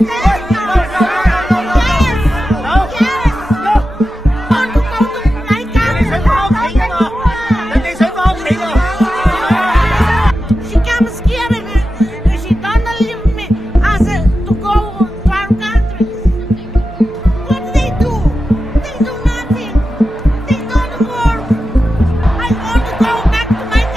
Okay.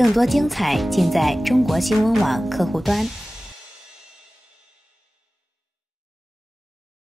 更多精彩尽在中国新闻网客户端。